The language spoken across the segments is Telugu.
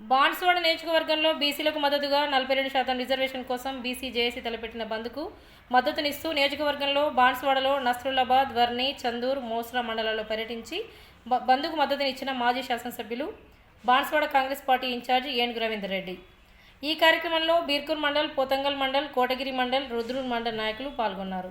బాన్స్వాడ నియోజకవర్గంలో బీసీలకు మద్దతుగా నలభై రెండు శాతం రిజర్వేషన్ కోసం బీసీ జేఏసీ తలపెట్టిన బంద్కు మద్దతునిస్తూ నియోజకవర్గంలో బాన్స్వాడలో నస్రులాబాద్ వర్ణి చందూర్ మోస్రా మండలాల్లో పర్యటించి బంద్కు మద్దతునిచ్చిన మాజీ శాసనసభ్యులు బాన్స్వాడ కాంగ్రెస్ పార్టీ ఇన్ఛార్జి ఏనుగు రవీందర్ రెడ్డి. ఈ కార్యక్రమంలో బీర్కూర్ మండల్ పోతంగల్ మండల్ కోటగిరి మండల్ రుద్రూర్ మండల్ నాయకులు పాల్గొన్నారు.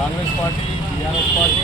కాంగ్రెస్ పార్టీ టీఆర్ఎస్ పార్టీ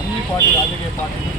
అన్ని పార్టీ రాజకీయ పార్టీలు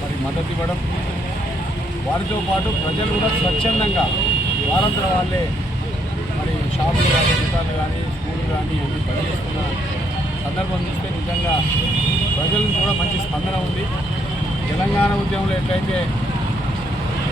మరి మద్దతు ఇవ్వడం. వారితో పాటు ప్రజలు కూడా స్వచ్ఛందంగా వారంతర వాళ్ళే మరి షాపులు కానీ దుకాణాలు కానీ స్కూళ్ళు కానీ అన్ని పనిచేస్తున్న సందర్భం చూస్తే నిజంగా ప్రజలకు కూడా మంచి స్పందన ఉంది. తెలంగాణ ఉద్యమంలో ఎట్లయితే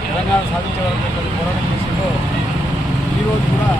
తెలంగాణ సాధించే వరకు పోరాటం చేసిందో ఈరోజు కూడా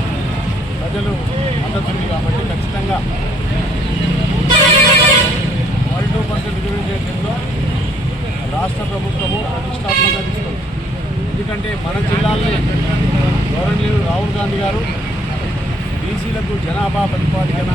ప్రజలు మద్దతు ఉంది కాబట్టి ఖచ్చితంగా ఎందుకంటే మన గౌరవనీయులు రాహుల్ గాంధీ గారు బీసీలకు జనాభా ప్రతిపాదికన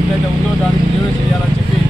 ఏదైతే ఉందో దానికి నిలువ చేయాలని చెప్పి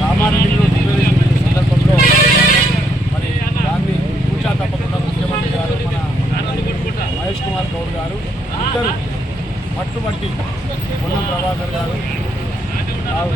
కామారెడ్డిలో రిజర్వేషన్ సందర్భంలో మరి దాన్ని కూర్చా తప్పకుండా ముఖ్యమంత్రి గారు మన మహేష్ కుమార్ గౌడ్ గారు ఇద్దరు పట్టుబట్టి పొన్నం ప్రభాకర్ గారు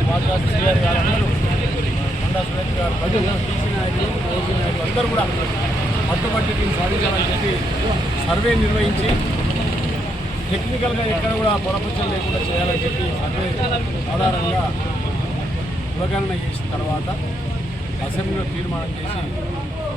బాగా శ్రీగారి గారు అందరూ కొండా సురేష్ గారు ప్రజలు టీసీ నాయకులు ఓసీ నాయకులు అందరూ కూడా పట్టుబట్టి దీన్ని సాధించాలని చెప్పి సర్వే నిర్వహించి టెక్నికల్గా ఎక్కడ కూడా పొరపచ్చలు లేకుండా చేయాలని చెప్పి సర్వే ఆధారంగా అవగాహన చేసిన తర్వాత అసెంబ్లీలో తీర్మానం చేసి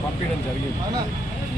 పంపించడం జరిగింది.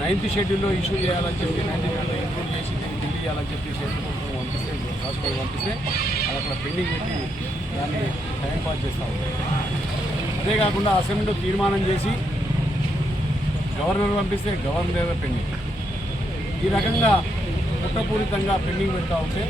నైన్త్ షెడ్యూల్లో ఇష్యూ చేయాలని చెప్పి నైన్త్ షెడ్యూల్లో ఇంప్రూవ్ చేసి దీన్ని ఢిల్లీ చేయాలని చెప్పి షెడ్యూల్ కోసం పంపిస్తే రాష్ట్రపతి పంపిస్తే అది అక్కడ పెండింగ్ పెట్టి దాన్ని టైం పాస్ చేస్తూ ఉంటాయి అదే కాకుండా అసెంబ్లీలో తీర్మానం చేసి గవర్నర్ పంపిస్తే గవర్నర్ దగ్గర పెండింగ్. ఈ రకంగా కుట్రపూరితంగా పెండింగ్ పెడతా ఉంటే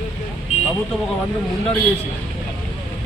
ప్రభుత్వం ఒక వంద ముందడుగేసి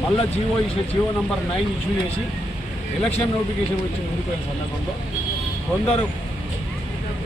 మళ్ళా GO issue GO number nine issue చేసి ఎలక్షన్ నోటిఫికేషన్ వచ్చి ముందుకు సందర్భంలో కొందరు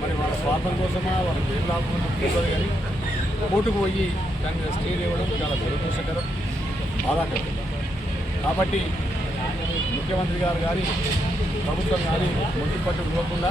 మరి వాళ్ళ స్వార్థం కోసమా వాళ్ళ పేరు లాభం తెలియదు కానీ కోర్టుకు పోయి దాని మీద స్టే ఇవ్వడం చాలా దురదృష్టకరం బాధాకరం. కాబట్టి ముఖ్యమంత్రి గారు కానీ ప్రభుత్వం కానీ మొట్టిపట్టు ఇవ్వకుండా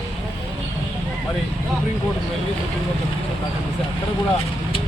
మరి సుప్రీంకోర్టుకు వెళ్ళి సుప్రీంకోర్టు పిటిషన్ దాఖలు చేసి అక్కడ కూడా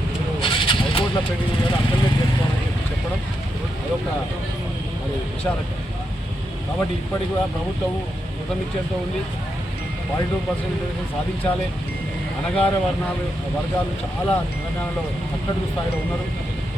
మీరు హైకోర్టులో పెండింగ్ కదా అక్కడనే చేసుకోవాలని చెప్పి చెప్పడం అదొక మరి విచారకం కాబట్టి ఇప్పటికి కూడా ప్రభుత్వం కృతనిశ్చయంతో ఉంది. ఫార్టీ టూ పర్సెంట్ సాధించాలి. అనగార వర్ణాలు వర్గాలు చాలా తెలంగాణలో అక్కడికి స్థాయిలో ఉన్నారు.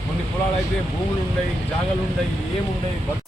కొన్ని కులాలు అయితే భూములు ఉండయి జాగలు ఉండయి ఏముండయి బతు